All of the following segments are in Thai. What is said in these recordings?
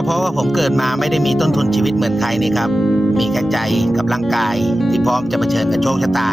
ก็เพราะว่าผมเกิดมาไม่ได้มีต้นทุนชีวิตเหมือนใครนี่ครับ มีแค่ใจกับร่างกาย ที่พร้อมจะเผชิญกับโชคชะตา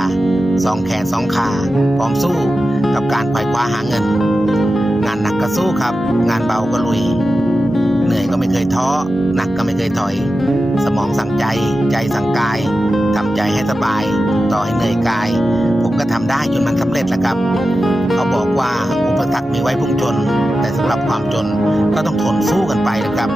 สองแขนสองขาพร้อมสู้กับการไขว่คว้าหาเงิน งานหนักก็สู้ครับ งานเบาก็ลุย เหนื่อยก็ไม่เคยท้อหนักก็ไม่เคยถอย สมองสั่งใจใจสั่งกายทำใจให้สบาย ต่อให้เหนื่อยกาย ผมก็ทำได้จนมันสำเร็จแล้วครับ ตักมีไว้พุ่งจน แต่สำหรับความจนก็ต้องทนสู้กันไปนะครับ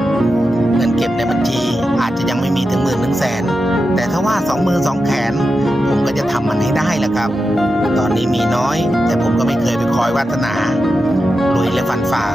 เงินเก็บในบัญชีอาจจะยังไม่มีถึงหมื่นถึงแสน แต่ถ้าว่าสองมือสองแขน ผมก็จะทำมันให้ได้แหละครับ ตอนนี้มีน้อย แต่ผมก็ไม่เคยไปคอยวาสนาลุยและฟันฝ่า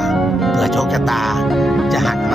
เพื่อโชคชะตาจะหักมา